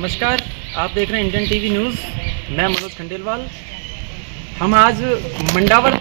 नमस्कार, आप देख रहे हैं इंडियन टीवी न्यूज़। मैं मनोज खंडेलवाल। हम आज मंडावर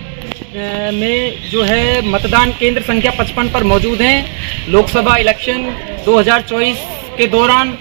में जो है मतदान केंद्र संख्या 55 पर मौजूद हैं। लोकसभा इलेक्शन 2024 के दौरान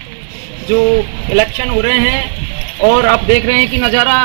जो इलेक्शन हो रहे हैं और आप देख रहे हैं कि नज़ारा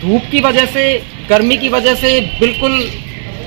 धूप की वजह से, गर्मी की वजह से बिल्कुल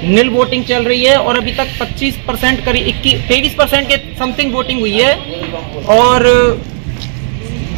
नील वोटिंग चल रही है और अभी तक 25 परसेंट करीब इक्कीस तेईस परसेंट के समथिंग वोटिंग हुई है। और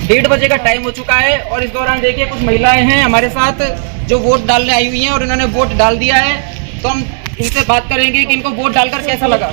डेढ़ बजे का टाइम हो चुका है और इस दौरान देखिए कुछ महिलाएँ हैं हमारे साथ जो वोट डालने आई हुई हैं और इन्होंने वोट डाल दिया है। तो हम इनसे बात करेंगे कि इनको वोट डालकर कैसा लगा?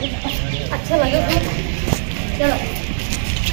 अच्छा लगा।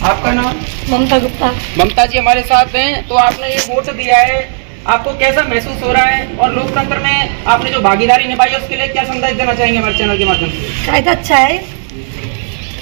आपका नाम? ममता गुप्ता। ममता जी हमारे साथ हैं तो आपने ये वोट दिया है। आपको कैसा महसूस हो रहा है? और लोकतंत्र में आपने जो भागीदारी निभाई है उसके लिए क्या संदेश देना चाहेंगे हमारे चैनल के माध्यम से? शायद अच्छा है।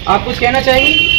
आप कुछ कहना चाहेंगे?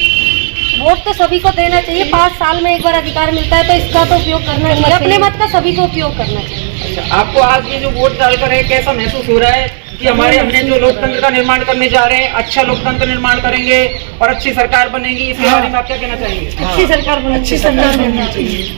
वोट तो सभी को देना चाहिए। पाँच साल में एक बार अधिकार मिलता है तो इसका तो उपयोग करना चाहिए। अपने मत का सभी को उपयोग करना चाहिए। अच्छा आपको आज ये जो वोट डालकर है कैसा महसूस हो रहा है कि हमारे हमने जो लोकतंत्र का निर्माण करने जा रहे हैं अच्छा लोकतंत्र निर्माण करेंगे और अच्छी सरकार बनेगी इसके बारे में आप क्या कहना चाहेंगे? अच्छी सरकार अच्छी सरकार बननी चाहिए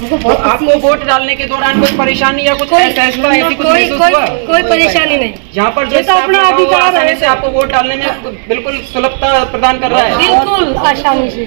तो आपको वोट डालने के दौरान कोई परेशानी या कुछ फैसला ऐसी कुछ कोई कोई कोई परेशानी नहीं। यहाँ पर जो तो अपना अधिकार है। से आपको वोट डालने में बिल्कुल सुलभता प्रदान कर रहा है। बिल्कुल आसानी से।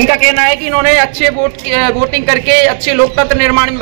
इनका कहना है कि इन्होंने अच्छे वोट वोटिंग करके अच्छे लोकतंत्र निर्माण में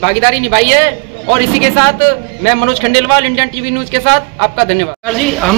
भागीदारी निभाई है। और इसी के साथ मैं Manoj Khandelwal Indian TV news के साथ आपका धन्यवाद। सर जी हम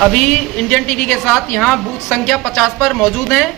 अभी इंडियन टीवी के साथ यहाँ बूथ संख्या 50 पर मौजूद हैं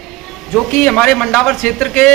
जो कि हमारे मंडावर क्षेत्र के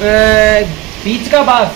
बीच का बास।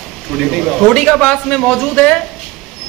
थोड़ी का बास। में मौजूद है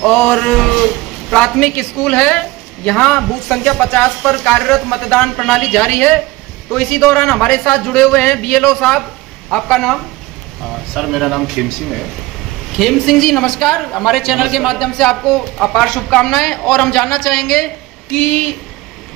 और प्राथमिक स्कूल है। यहाँ बूथ संख्या 50 पर कार्यरत मतदान प्रणाली जारी है। तो इसी दौरान हमारे साथ जुड़े हुए हैं बीएलओ साहब। आपका नाम? हाँ, सर मेरा नाम खेम सिंह है। खेम सिंह जी नमस्कार। हमारे चैनल के माध्यम से आपको अपार शुभकामनाएँ। और हम जानना चाहेंगे कि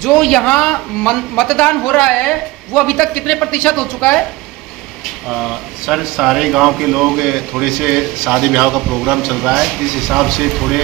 जो यहाँ मतदान हो रहा है वो अभी तक कितने प्रतिशत हो चुका है? आ, सर सारे गाँव के लोग थोड़े से शादी ब्याह का प्रोग्राम चल रहा है। इस हिसाब से थोड़े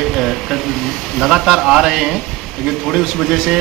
लगातार आ रहे हैं लेकिन थोड़े उस वजह से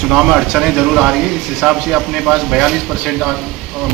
चुनाव में अड़चने ज़रूर आ रही है। इस हिसाब से अपने पास बयालीस परसेंट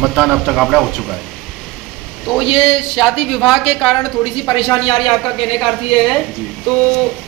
मतदान अब तक आंकड़ा हो चुका है। तो ये शादी विवाह के कारण थोड़ी सी परेशानी आ रही है आपका कहने का अर्थ ये है। तो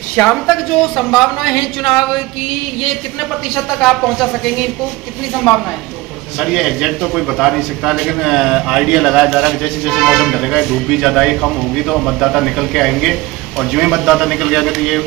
शाम तक जो संभावनाएँ हैं चुनाव की ये कितने प्रतिशत तक आप पहुँचा सकेंगे इनको? कितनी संभावनाएँ हैं? सर ये एग्जैक्ट तो कोई बता नहीं सकता लेकिन आइडिया लगाया जा रहा है कि जैसे जैसे मौसम ढलेगा धूप भी ज़्यादा ही कम होगी तो मतदाता निकल के आएँगे। और जो ही मतदाता निकल के आएँगे तो ये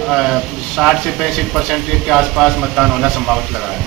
साठ से पैंसठ परसेंट के आसपास मतदान होना संभावित लगा है।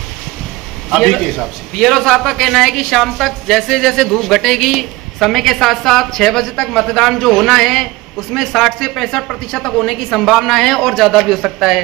अभी के हिसाब से। बीएलओ साहब का कहना है कि शाम तक जैसे जैसे धूप घटेगी समय के साथ साथ छह बजे तक मतदान जो होना है उसमें साठ से पैंसठ प्रतिशत तक होने की संभावना है और ज़्यादा भी हो सकता है।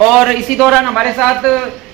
और इसी दौरान हमारे साथ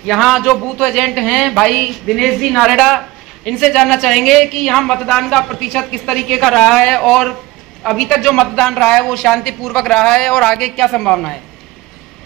यहाँ जो बूथ एजेंट हैं, भाई दिनेश जी नारेडा, इनसे जानना चाहेंगे कि यहाँ मतदान का प्रतिशत किस तरीके का रहा है और अभी तक जो मतदान रहा है वो शांतिपूर्वक रहा है और आगे क्या संभावना है?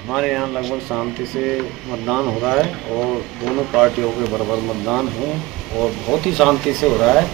हमारे यहाँ लगभग शांति से मतदान हो रहा है और दोनों पार्टियों के बराबर मतदान है और बहुत ही शांति से हो रहा है।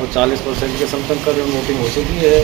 और 40 परसेंट के समतल करीब वोटिंग हो चुकी है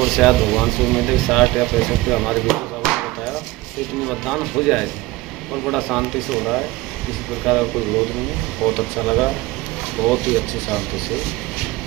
और शायद भगवान से उम्मीद है साठ या पैंसठ पे हमारे बीच तो इतनी मतदान हो जाएगा और बड़ा शांति से हो रहा है। किसी प्रकार का कोई विरोध नहीं है। बहुत अच्छा लगा। बहुत ही अच्छी शांति से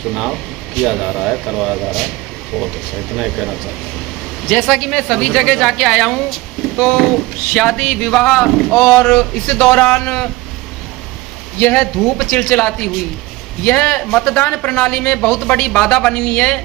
चुनाव किया जा रहा है करवाया जा रहा है। बहुत अच्छा इतना ही कहना चाहता हूँ। जैसा कि मैं सभी जगह जाके आया हूँ तो शादी विवाह और इस दौरान यह धूप चिलचिलाती हुई यह मतदान प्रणाली में बहुत बड़ी बाधा बनी हुई है।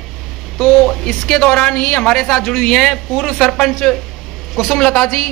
तो इसके दौरान ही हमारे साथ जुड़ी हुई हैं पूर्व सरपंच कुसुम लता जी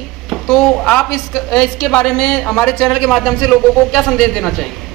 तो आप इस इसके बारे में हमारे चैनल के माध्यम से लोगों को क्या संदेश देना चाहेंगे?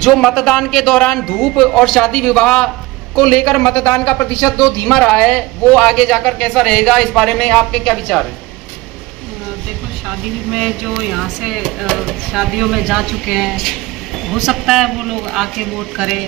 जो मतदान के दौरान धूप और शादी विवाह को लेकर मतदान का प्रतिशत जो धीमा रहा है वो आगे जाकर कैसा रहेगा? इस बारे में आपके क्या विचार है? देखो शादी में जो यहाँ से शादियों में जा चुके हैं हो सकता है वो लोग आके वोट करें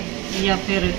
या फिर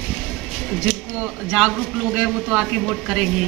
जिनको जागरूक लोग हैं वो तो आके वोट करेंगे।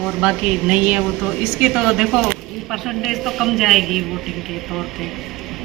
और बाकी नहीं है वो तो। इसकी तो देखो परसेंटेज तो कम जाएगी वोटिंग के तौर पे।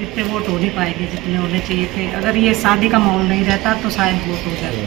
इतने वोट हो नहीं पाएँगे जितने होने चाहिए थे। अगर ये शादी का माहौल नहीं रहता तो शायद वोट हो जाता।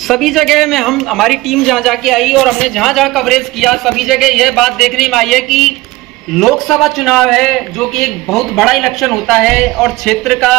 सभी जगह में हम, हमारी टीम जहाँ जाके आई और हमने जहाँ जहाँ कवरेज किया, सभी जगह यह बात देखने में आई है कि लोकसभा चुनाव है, जो कि एक बहुत बड़ा इलेक्शन होता है और क्षेत्र का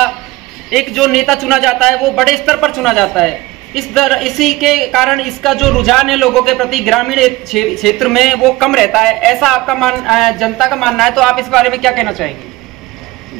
एक जो नेता चुना जाता है, वो बड़े स्तर पर चुना जाता है। इस दर, इसी के कारण इसका जो रुझान है लोगों के प्रति, ग्रामीण क्षेत्र में वो कम रहता है। ऐसा आपका मान जनता का मानना है तो आप इस बारे में क्या कहना चाहेंगे?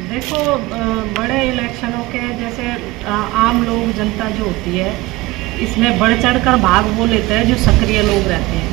देखो बड़े इलेक्शनों के जैसे आम लोग, जनता जो होती है, इसमें बढ़ चढ़ कर भाग वो लेते हैं जो सक्रिय लोग रहते हैं।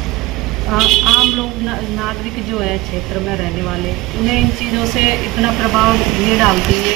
आम लोग नागरिक जो है, क्षेत्र में रहने वाले, उन्हें इन चीज़ों से इतना प्रभाव नहीं डालती है।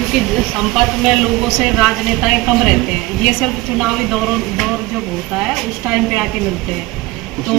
क्योंकि संपर्क में लोगों से राजनेताएँ कम रहते हैं। ये सिर्फ़ चुनावी दौरों दौर जब होता है उस टाइम पे आके मिलते हैं। तो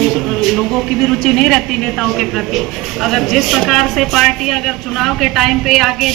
लोगों की भी रुचि नहीं रहती नेताओं के प्रति। अगर जिस प्रकार से पार्टी अगर चुनाव के टाइम पे आगे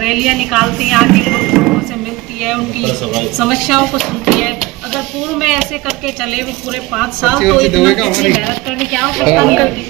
रैलियाँ निकालती है आगे लोगों से मिलती है उनकी समस्याओं को सुनती है। अगर पूर्व में ऐसे करके चले वो पूरे पाँच साल तो इतना मेहनत करने की आवश्यकता नहीं होती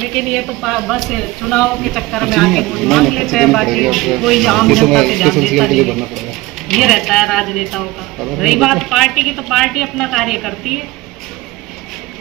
लेकिन ये तो बस चुनाव के चक्कर में आके वोट मांग लेते हैं बाकी कोई आम जनता पे ध्यान देता नहीं। है। ये रहता है राजनेताओं का। रही बात पार्टी की तो पार्टी अपना कार्य करती है।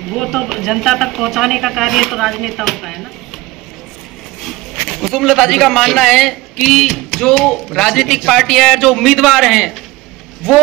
वो तो जनता तक पहुँचाने का कार्य तो राजनेताओं का है ना। कुसुम लता जी का मानना है कि जो राजनीतिक पार्टी है जो उम्मीदवार हैं वो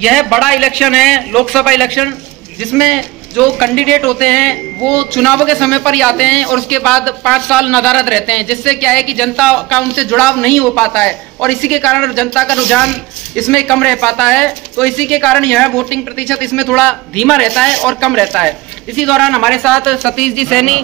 यह बड़ा इलेक्शन है लोकसभा इलेक्शन जिसमें जो कैंडिडेट होते हैं वो चुनावों के समय पर ही आते हैं और उसके बाद पाँच साल नदारद रहते हैं जिससे क्या है कि जनता का उनसे जुड़ाव नहीं हो पाता है और इसी के कारण जनता का रुझान इसमें कम रह पाता है। तो इसी के कारण यह वोटिंग प्रतिशत इसमें थोड़ा धीमा रहता है और कम रहता है। इसी दौरान हमारे साथ सतीश जी सैनी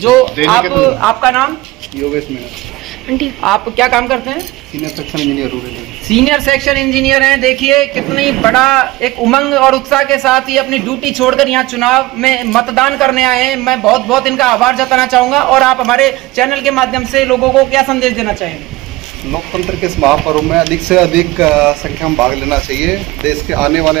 जो आप आपका नाम? योगेश मेहरा। आप क्या काम करते हैं? Engineer rural senior section engineer हैं, देखिए कितनी बड़ा एक उमंग और उत्साह के साथ ये अपनी ड्यूटी छोड़कर यहाँ चुनाव में मतदान करने आए हैं। मैं बहुत बहुत इनका आभार जताना चाहूँगा और आप हमारे चैनल के माध्यम से लोगों को क्या संदेश देना चाहेंगे? लोकतंत्र के इस महापर्व में अधिक से अधिक संख्या में भाग लेना चाहिए। देश के आने वाले,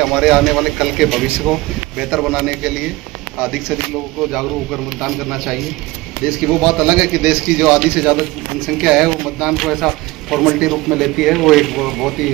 हमारे आने वाले कल के भविष्य को बेहतर बनाने के लिए अधिक से अधिक लोगों को जागरूक होकर मतदान करना चाहिए। देश की वो बात अलग है कि देश की जो आधी से ज़्यादा जनसंख्या है, वो मतदान को ऐसा फॉर्मेलिटी रूप में लेती है वो एक बहुत ही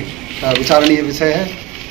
विचारणीय विषय है।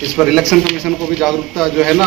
इस पर इलेक्शन कमीशन को भी जागरूकता जो है ना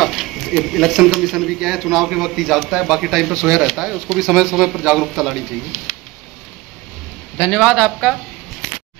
इलेक्शन कमीशन भी क्या है चुनाव के वक्त ही जागता है बाकी टाइम पर सोया रहता है उसको भी समय समय पर जागरूकता लानी चाहिए। धन्यवाद आपका।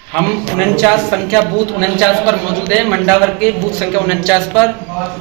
हम उनचास संख्या बूथ उनचास पर मौजूद है मंडावर के बूथ संख्या उनचास पर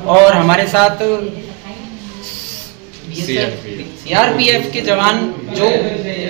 और हमारे साथ सीआरपीएफ के जवान जो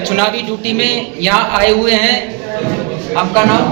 चुनावी ड्यूटी में यहाँ आए हुए हैं आपका नाम?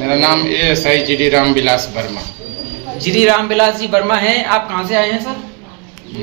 मेरा नाम A S I G D Ram Vilas Verma. Shri Ram Vilas ji Verma हैं। आप कहाँ से आए हैं सर?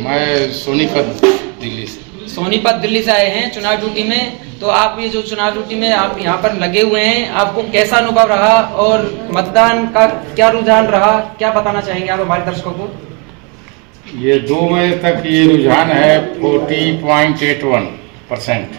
मैं सोनीपत दिल्ली से। सोनीपत दिल्ली से आए हैं चुनाव ड्यूटी में। तो आप ये जो चुनाव ड्यूटी में आप यहाँ पर लगे हुए हैं आपको कैसा अनुभव रहा और मतदान का क्या रुझान रहा? क्या बताना चाहेंगे आप हमारे दर्शकों को? ये दो बजे तक ये रुझान है forty point eight one percent.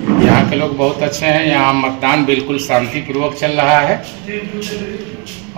यहाँ के लोग बहुत अच्छे हैं। यहाँ मतदान बिल्कुल शांतिपूर्वक चल रहा है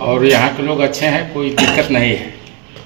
और यहाँ के लोग अच्छे हैं कोई दिक्कत नहीं है।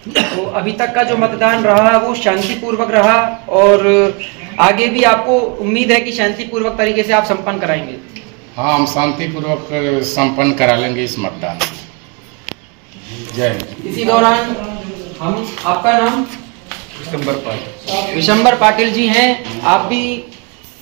तो अभी तक का जो मतदान रहा वो शांतिपूर्वक रहा और आगे भी आपको उम्मीद है कि शांतिपूर्वक तरीके से आप संपन्न कराएँगे? हाँ हम शांतिपूर्वक संपन्न करा लेंगे इस मतदान जय हिंद। इसी दौरान हम आपका नाम? विशंबर पाटिल। विशंबर पाटिल जी हैं। आप भी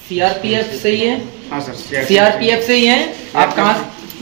सीआरपीएफ से ही? हैं हाँ। सर सीआरपीएफ से ही? है आप कहाँ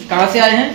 कहाँ से आए हैं?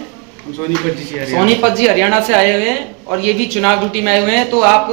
सोनीपत जी से सोनीपत जी हरियाणा से आए हुए हैं और ये भी चुनाव ड्यूटी में आए हुए हैं। तो आप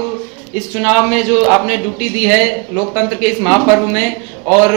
इस चुनाव में जो आपने ड्यूटी दी है लोकतंत्र के इस महापर्व में और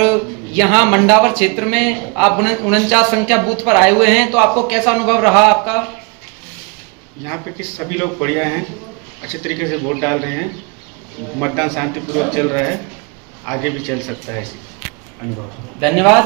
यहाँ मंडावर क्षेत्र में आप उनचास संख्या बूथ पर आए हुए हैं तो आपको कैसा अनुभव रहा आपका? यहाँ पे कि सभी लोग बढ़िया हैं अच्छे तरीके से वोट डाल रहे हैं मतदान शांतिपूर्वक चल रहा है आगे भी चल सकता है। धन्यवाद।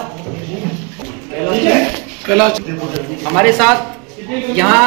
हमारे साथ यहाँ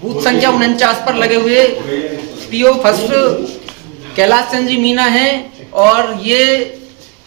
बूथ संख्या उनचास पर लगे हुए पीओ फ़र्स्ट कैलाश चंद जी मीना हैं और ये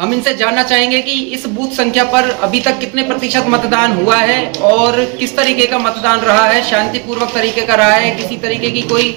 हम इनसे जानना चाहेंगे कि इस बूथ संख्या पर अभी तक कितने प्रतिशत मतदान हुआ है और किस तरीके का मतदान रहा है, शांतिपूर्वक तरीके का रहा है, किसी तरीके की कोई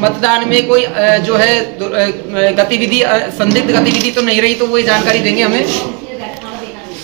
मतदान में कोई जो है गतिविधि संदिग्ध गतिविधि तो नहीं रही तो वो जानकारी देंगे हमें।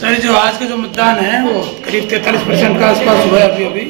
सर जो आज का जो मतदान है वो करीब तैतालीस परसेंट का आसपास हुआ है अभी अभी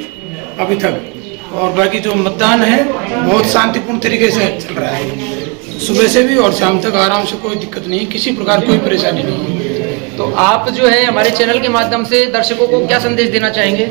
अभी तक। और बाकी जो मतदान है बहुत शांतिपूर्ण तरीके से चल रहा है। सुबह से भी और शाम तक आराम से कोई दिक्कत नहीं किसी प्रकार कोई परेशानी नहीं। है तो आप जो है हमारे चैनल के माध्यम से दर्शकों को क्या संदेश देना चाहेंगे?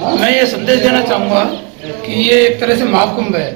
मैं ये संदेश देना चाहूँगा कि ये एक तरह से महाकुंभ है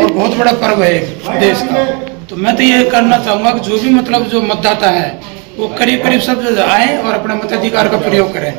और बहुत बड़ा पर्व है देश का। तो मैं तो ये करना चाहूँगा कि जो भी मतलब जो मतदाता है, वो करीब करीब सब आए और अपने मताधिकार का प्रयोग करें,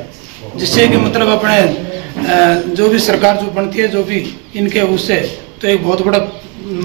जिससे कि मतलब अपने जो भी सरकार जो बनती है, जो भी इनके उससे तो एक बहुत बड़ा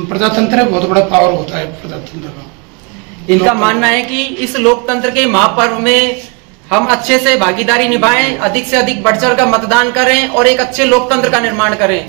प्रजातंत्र है, बहुत बड़ा पावर होता है प्रजातंत्र का। इनका मानना है कि इस लोकतंत्र के महापर्व में हम अच्छे से भागीदारी निभाएँ, अधिक से अधिक बढ़ चढ़ कर मतदान करें और एक अच्छे लोकतंत्र का निर्माण करें।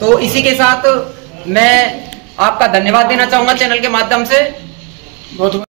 तो इसी के साथ मैं आपका धन्यवाद देना चाहूँगा चैनल के माध्यम से। बहुत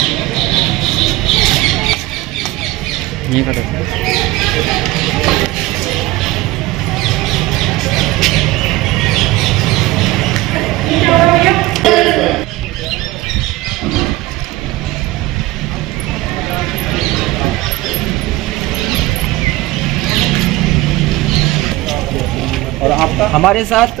आपका हमारे साथ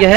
यह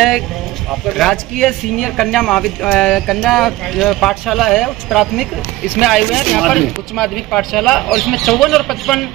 राजकीय सीनियर कन्या महाविद्यालय कन्या पाठशाला है उच्च प्राथमिक। इसमें आए हुए हैं यहाँ पर उच्च माध्यमिक पाठशाला और इसमें चौवन और पचपन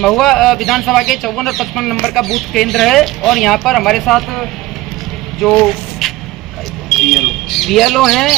महुआ विधानसभा के चौवन और पचपन नंबर का बूथ केंद्र है और यहाँ पर हमारे साथ जो बी हैं।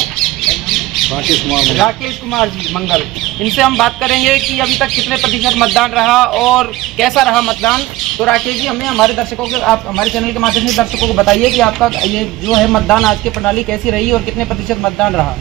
राकेश कुमार राकेश कुमार जी मंगल। इनसे हम बात करेंगे कि अभी तक कितने प्रतिशत मतदान रहा और कैसा रहा मतदान? तो राकेश जी हमें हमारे दर्शकों के आप हमारे चैनल के माध्यम से दर्शकों को बताइए कि आपका ये जो है मतदान आज की प्रणाली कैसी रही और कितने प्रतिशत मतदान रहा?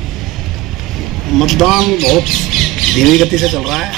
मतदान बहुत धीमी गति से चल रहा है।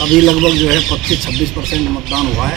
अभी लगभग जो है 25-26 परसेंट मतदान हुआ है।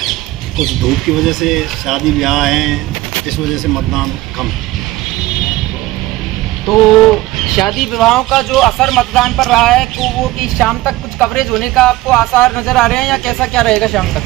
कुछ धूप की वजह से शादी ब्याह हैं इस वजह से मतदान कम। है तो शादी विवाहों का जो असर मतदान पर रहा है तो वो कि शाम तक कुछ कवरेज होने का आपको आसार नज़र आ रहे हैं या कैसा क्या रहेगा शाम तक?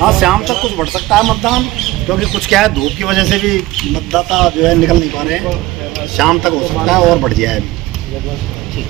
हाँ शाम तक कुछ बढ़ सकता है मतदान क्योंकि कुछ क्या है धूप की वजह से भी मतदाता जो है निकल नहीं पा रहे हैं। शाम तक हो सकता है और बढ़ जाए अभी